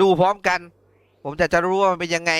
ดูพร้อมกัน ผมจะจะรู้ว่ามันเป็นยังไง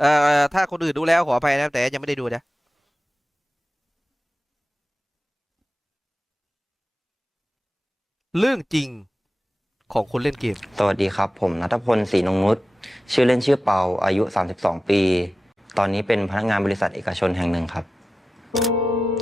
เอ่อถ้าคนอื่นดูแล้วขออภัยนะแต่ยังไม่ได้ดูนะเรื่องจริงของคนเล่นเกม สวัสดีครับ ผมนัทพลศรีนงนุชชื่อเล่นชื่อเปาอายุ 32 ปี ตอนนี้เป็นพนักงานบริษัทเอกชนแห่งหนึ่งครับ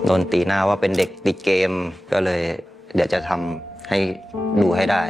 โดนตีหน้าว่าเป็นเด็กติดเกมก็เลย เดี๋ยวจะทำให้ดูให้ได้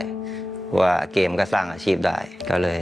ว่าเกมก็สร้างอาชีพได้ ก็เลย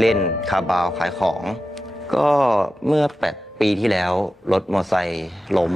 เล่นคาบาวขายของ ก็เมื่อ 8 ปีที่แล้วรถมอเตอร์ไซค์ล้ม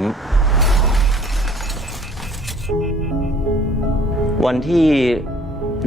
วันที่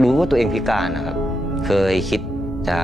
รู้ว่าตัวเองพิการนะครับ เคยคิดจะ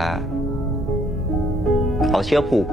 เอาเชือกผูก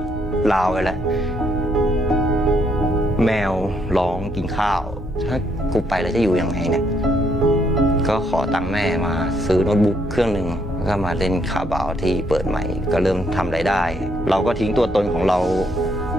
ราวไว้แล้วแมวร้องกินข้าว ถ้ากูไปแล้วจะอยู่ยังไงเนี่ย ก็ขอตังค์แม่มาซื้อโน้ตบุ๊กเครื่องหนึ่งก็มาเล่นคาบาวที่เปิดใหม่ ก็เริ่มทำไรายได้ เราก็ทิ้งตัวตนของเรา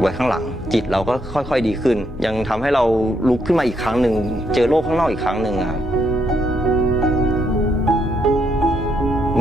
ไว้ข้างหลัง จิตเราก็ค่อยๆดีขึ้น ยังทำให้เราลุกขึ้นมาอีกครั้งหนึ่งเจอโลกข้างนอกอีกครั้งหนึ่งครับ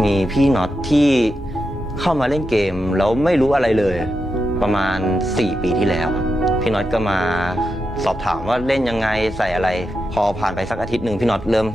มีพี่น็อตที่เข้ามาเล่นเกมแล้วไม่รู้อะไรเลย ประมาณ 4 ปีที่แล้ว พี่น็อตก็มาสอบถามว่าเล่นยังไงใส่อะไร พอผ่านไปสักอาทิตย์หนึ่งพี่น็อตเริ่ม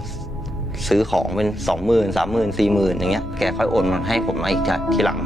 ซื้อของเป็น2 0 0 0 0 3 0 0 0 0 4 0 0 0 0อย่างเงี้ยแกค่อยโอนมาให้ผมมาอีกทีหลัง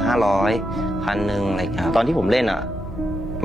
500พันหนึ่งอะไรเงี้ยครับตอนที่ผมเล่นอะ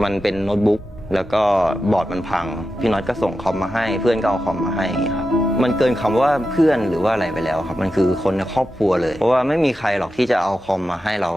มันเป็นโน้ตบุ๊กแล้วก็บอร์ดมันพัง พี่น็อตก็ส่งคอมมาให้ เพื่อนก็เอาคอมมาให้อย่างเงี้ยครับมันเกินคำว่าเพื่อนหรือว่าอะไรไปแล้วครับ มันคือคนในครอบครัวเลย เพราะว่าไม่มีใครหรอกที่จะเอาคอมมาให้เรา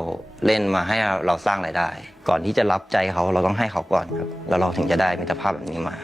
เล่นมาให้เราสร้างรายได้ ก่อนที่จะรับใจเขาเราต้องให้เขาก่อนครับแล้วเราถึงจะได้มิตรภาพแบบนี้มา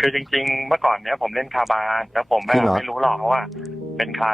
คือจริงๆ เมื่อก่อนเนี้ยผมเล่นคาบาร์แล้วผมไม่พี่น็อตไม่รู้หรอกว่า เป็นใคร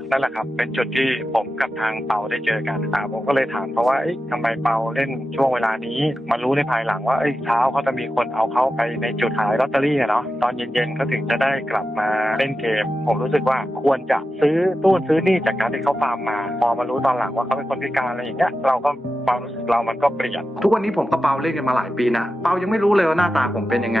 นั่นแหละครับ เป็นจุดที่ผมกับทางเปาได้เจอกันอ่าผมก็เลยถามเขาว่าเอ๊ะทำไมเปาเล่นช่วงเวลานี้ มารู้ในภายหลังว่าเอ้ยเช้าเขาจะมีคนเอาเขาไปในจุดขายลอตเตอรี่อะเนาะตอนเย็นๆเขาถึงจะได้กลับมาเล่นเกม ผมรู้สึกว่าควรจะซื้อตู้ซื้อนี่จากการที่เขาฟาร์มมา พอมารู้ตอนหลังว่าเขาเป็นคนพิการอะไรอย่างเงี้ยเราก็ ความรู้สึกเรามันก็เปลี่ยน ทุกวันนี้ผมกับเปาเล่นกันมาหลายปีนะ เปายังไม่รู้เลยว่าหน้าตาผมเป็นยังไง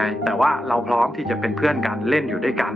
แต่ว่าเราพร้อมที่จะเป็นเพื่อนกันเล่นอยู่ด้วยกัน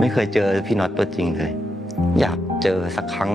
ไม่เคยเจอพี่น็อตตัวจริงเลย อยากเจอสักครั้ง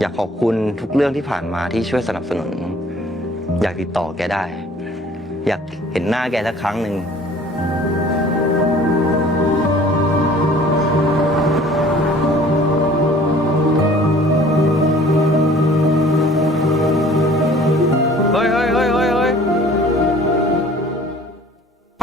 อยากขอบคุณทุกเรื่องที่ผ่านมาที่ช่วยสนับสนุน อยากติดต่อแกได้ อยากเห็นหน้าแกสักครั้งหนึ่ง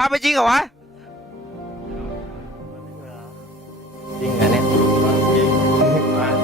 ไปจริงเหรอวะ จริงนะเนี่ย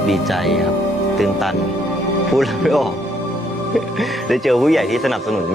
ดีใจครับ ตื่นตัน พูดแล้วไม่ออก ได้เจอผู้ใหญ่ที่สนับสนุน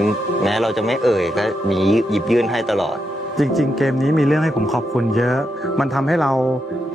แม้เราจะไม่เอ่ยก็มีหยิบยื่นให้ตลอด จริง ๆ เกมนี้มีเรื่องให้ผมขอบคุณเยอะ มันทำให้เรา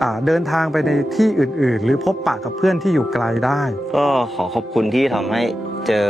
อ่าเดินทางไปในที่อื่น ๆ หรือพบปะกับเพื่อนที่อยู่ไกลได้ ก็ขอขอบคุณที่ทำให้เจอ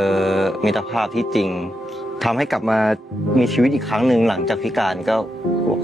มิตรภาพที่จริง ทำให้กลับมามีชีวิตอีกครั้งหนึ่งหลังจากพิการก็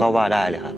ก็ว่าได้เลยครับ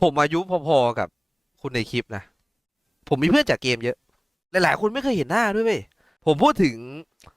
ผมอายุพอๆกับคุณในคลิปนะ ผมมีเพื่อนจากเกมเยอะ หลายๆคนไม่เคยเห็นหน้าด้วยเว้ย ผมพูดถึง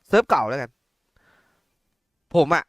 เซิร์ฟเก่าแล้วกัน ผมอะ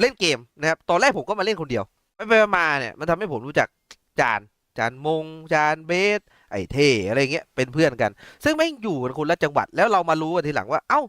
เล่นเกมนะครับ ตอนแรกผมก็มาเล่นคนเดียว ไปมาเนี่ยมันทำให้ผมรู้จักจานจานมง จานเบส ไอเท่อะไรเงี้ยเป็นเพื่อนกัน ซึ่งแม่งอยู่กันคนละจังหวัดแล้วเรามารู้กันทีหลังว่า เอ้า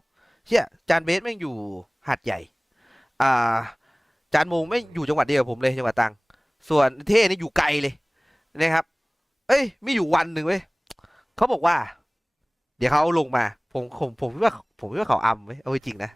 เชี่ยจานเบสแม่งอยู่หาดใหญ่ อ่า จานมงแม่งอยู่จังหวัดเดียวกับผมเลยจังหวัดตรัง ส่วนเท่นี่อยู่ไกลเลยนะครับ เอ้ยมีอยู่วันหนึ่งเว้ยเขาบอกว่า เดี๋ยวเขาเอาลงมา ผมผมผมคิดว่า ผมคิดว่าเขาอำไว้เอาจริงนะ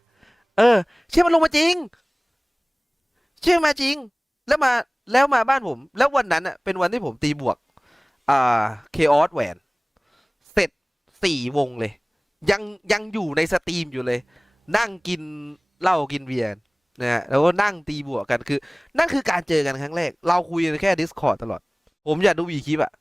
เออ เชื่อมันลงมาจริง เชื่อมาจริง แล้วมา แล้วมาบ้านผม แล้ววันนั้นอะเป็นวันที่ผมตีบวก อ่าเคออสแหวน เสร็จสี่วงเลย ยังยังอยู่ในสตรีมอยู่เลย นั่งกินเหล้ากินเบียร์นะฮะแล้วก็นั่งตีบวกกันคือ นั่นคือการเจอกันครั้งแรก เราคุยกันแค่ Discord ตลอด ผมอยากดูวีคลิปอะ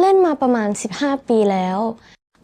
เล่นมาประมาณ 15 ปีแล้ว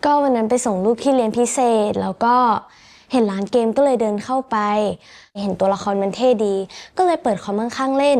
ก็วันนั้นไปส่งลูกที่เรียนพิเศษแล้วก็ เห็นร้านเกมก็เลยเดินเข้าไป เห็นตัวละครมันเท่ดี ก็เลยเปิดคอมข้างๆเล่น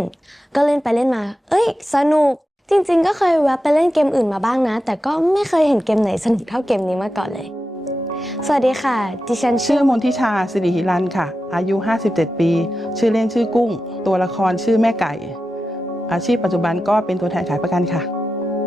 ก็เล่นไปเล่นมา เอ้ย สนุก จริงๆ ก็เคยแวะไปเล่นเกมอื่นมาบ้างนะ แต่ก็ไม่เคยเห็นเกมไหนสนุกเท่าเกมนี้มาก่อนเลย สวัสดีค่ะ ดิฉันชื่ชื่ออมนทิชาสิริหิรันค่ะ อายุ 57 ปี ชื่อเล่นชื่อกุ้ง ตัวละครชื่อแม่ไก่ อาชีพปัจจุบันก็เป็นตัวแทนขายประกันค่ะ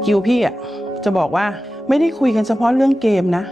คิวพี่อะจะบอกว่าไม่ได้คุยกันเฉพาะเรื่องเกมนะ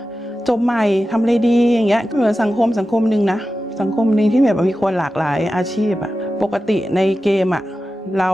จบใหม่ทำอะไรดีอย่างเงี้ยก็เหมือนสังคมสังคมหนึ่งนะ สังคมหนึ่งที่แบบมีคนหลากหลายอาชีพอะปกติในเกมอะเรา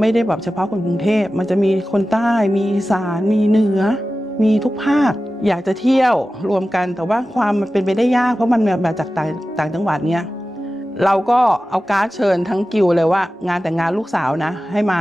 ไม่ได้แบบเฉพาะคนกรุงเทพ มันจะมีคนใต้มีอีสานมีเหนือ มีทุกภาค อยากจะเที่ยวรวมกันแต่ว่าความมันเป็นไปได้ยากเพราะมันมาจากต่างต่างจังหวัดเนี้ยเราก็เอาการ์ดเชิญทั้งกิวเลยว่า งานแต่งงานลูกสาวนะ ให้มา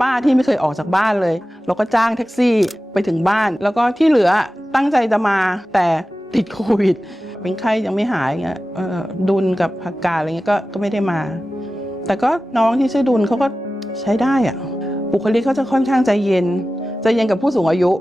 ป้าที่ไม่เคยออกจากบ้านเลย เราก็จ้างแท็กซี่ไปถึงบ้าน แล้วก็ที่เหลือ ตั้งใจจะมาแต่ติดโควิด เป็นไข้ยังไม่หายเงี้ยดุลกับผักกาดอะไรเงี้ยก็ก็ไม่ได้มา แต่ก็น้องที่ชื่อดุลเขาก็ใช้ได้อะบุคลิกเขาจะค่อนข้างใจเย็นใจเย็นกับผู้สูงอายุ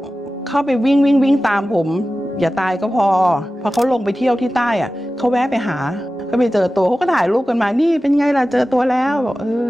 เข้าไปวิ่งวิ่งวิ่งตามผม อย่าตายก็พอ พอเขาลงไปเที่ยวที่ใต้อะเขาแวะไปหาก็ไปเจอตัวเขาก็ถ่ายรูปกันมา นี่เป็นไงล่ะเจอตัวแล้วบอกเออ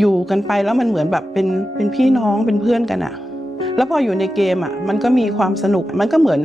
อยู่กันไปแล้วมันเหมือนแบบเป็นเป็นพี่น้องเป็นเพื่อนกันอะ แล้วพออยู่ในเกมอะมันก็มีความสนุกมันก็เหมือน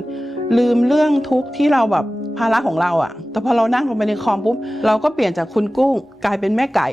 ลืมเรื่องทุกข์ที่เราแบบภาระของเราอะแต่พอเรานั่งลงไปในคอมปุ๊บเราก็เปลี่ยนจากคุณกุ้งกลายเป็นแม่ไก่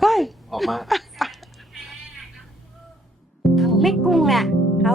เฮ้ยออกมาแม่กุ้งอะเขา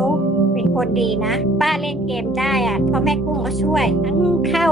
เป็นคนดีนะ ป้าเล่นเกมได้อะเพราะแม่กุ้งก็ช่วย ทั้งเข้า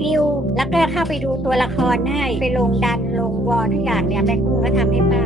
กิวแล้วก็เข้าไปดูตัวละครให้ไปลงดันลงวอลทุกอย่างเนี่ยแม่กุ้งก็ทำให้ป้า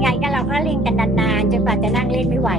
ไงก็เราก็เล่นกันนานๆจนกว่าจะนั่งเล่นไม่ไหว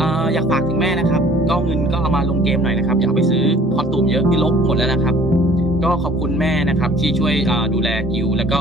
อ่าอยากฝากถึงแม่นะครับ ก็เงินก็เอามาลงเกมหน่อยนะครับ อย่าเอาไปซื้อคอสตูมเยอะที่ลบหมดแล้วนะครับ ก็ขอบคุณแม่นะครับ ที่ช่วยอ่าดูแลกิว แล้วก็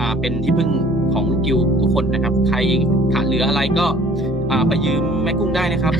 อ่าเป็นที่พึ่งของกิวทุกคนนะครับ ใครขาดเหลืออะไรก็อ่าไปยืมแม่กุ้งได้นะครับ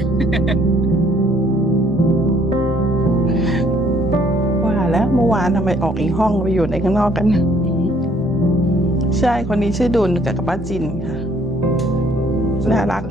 ว่าแล้วเมื่อวานทำไมออกอีกห้องไปอยู่ในข้างนอกกันอืม ใช่คนนี้ชื่อดุลกับป้าจินค่ะ น่ารัก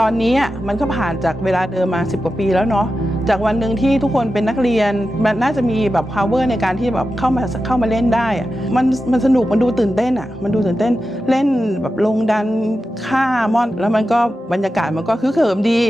ตอนนี้อะมันก็ผ่านจากเวลาเดิมมาสิบกว่าปีแล้วเนาะจากวันหนึ่งที่ทุกคนเป็นนักเรียน มันน่าจะมีแบบ power ในการที่แบบเข้ามาเข้ามาเล่นได้มันมันสนุกมันดูตื่นเต้นอะมันดูตื่นเต้นเล่นแบบลงดันฆ่ามอน แล้วมันก็บรรยากาศมันก็คือเขิมดี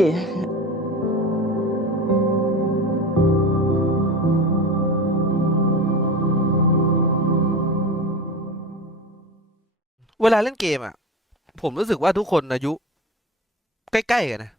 เวลาเล่นเกมอะ ผมรู้สึกว่าทุกคนอายุ ใกล้ๆกันนะ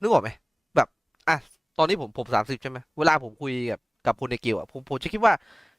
นึกออกไหม แบบอะตอนนี้ผมผมสามสิบใช่ไหมเวลาผมคุยกับกับคนในเกิลอะผมผมจะคิดว่า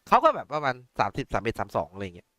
เขาก็แบบประมาณสามสิบสามเอ็ดสามสองอะไรเงี้ย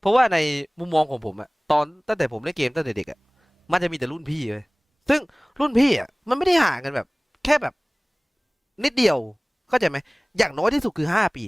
เพราะว่าในมุมมองของผมอะตอนตั้งแต่ผมเล่นเกมตั้งแต่เด็กอะมันจะมีแต่รุ่นพี่เลยซึ่งรุ่นพี่อะมันไม่ได้ห่างกันแบบ แค่แบบ นิดเดียวเข้าใจไหมอย่างน้อยที่สุดคือห้าปี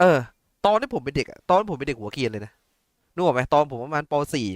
เออ ตอนที่ผมเป็นเด็กตอนที่ผมเป็นเด็กหัวเกียนเลยนะนึกออกไหมตอนผมประมาณปสี่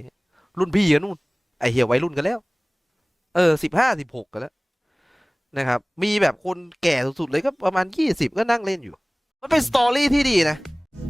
รุ่นพี่กันนู่นไอเหี่ยวัยรุ่นกันแล้ว เออสิบห้าสิบหกกันแล้วนะครับ มีแบบคนแก่สุดๆเลยก็ประมาณยี่สิบก็นั่งเล่นอยู่ มันเป็นสตอรี่ที่ดีนะ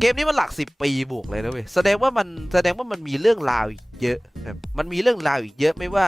เกมนี้มันหลักสิบปีบวกเลยนะเว้ยแสดงว่ามันแสดงว่ามันมีเรื่องราวอีกเยอะครับมันมีเรื่องราวอีกเยอะไม่ว่า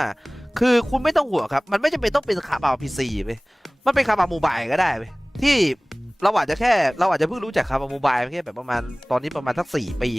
คือคุณไม่ต้องห่วงครับ มันไม่จำเป็นต้องเป็นคาบาวพีซีไปมันเป็นคาบาวโมบายก็ได้ไปที่ เราอาจจะแค่เราอาจจะเพิ่งรู้จักคาบาวโมบายแค่แบบประมาณตอนนี้ประมาณสักสี่ปี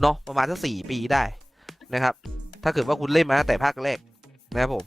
เนาะประมาณสักสี่ปีได้นะครับ ถ้าเกิดว่าคุณเล่นมาตั้งแต่ภาคแรกนะครับผม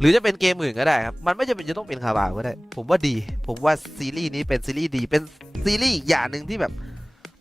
หรือจะเป็นเกมอื่นก็ได้ครับ มันไม่จำเป็นจะต้องเป็นคาบาวก็ได้ ผมว่าดี ผมว่าซีรีส์นี้เป็นซีรีส์ดี เป็นซีรีส์อีกอย่างหนึ่งที่แบบ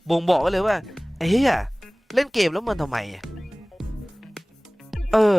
บ่งบอกไว้เลยว่าเฮ้ยเล่นเกมแล้วมันทำไม เออ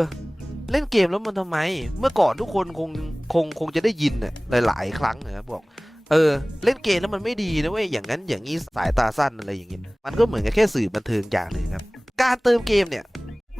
เล่นเกมแล้วมันทำไม เมื่อก่อนทุกคนคงคงคงจะได้ยินน่ะหลาย ๆ ครั้งนะครับบอก เออ เล่นเกมแล้วมันไม่ดีนะเว้ย อย่างนั้นอย่างนี้สายตาสั้นอะไรอย่างเงี้ย มันก็เหมือนกับแค่สื่อบันเทิงอย่างหนึ่งครับ การเติมเกมเนี่ย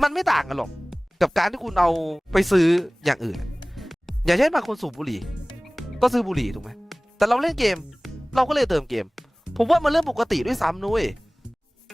มันไม่ต่างกันหรอก กับการที่คุณเอาไปซื้ออย่างอื่น อย่างเช่นบางคนสูบบุหรี่ ก็ซื้อบุหรี่ถูกไหม แต่เราเล่นเกม เราก็เลยเติมเกม ผมว่ามันเรื่องปกติด้วยซ้ำนุ้ย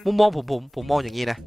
มุมมองผมผมผมมองอย่างนี้นะ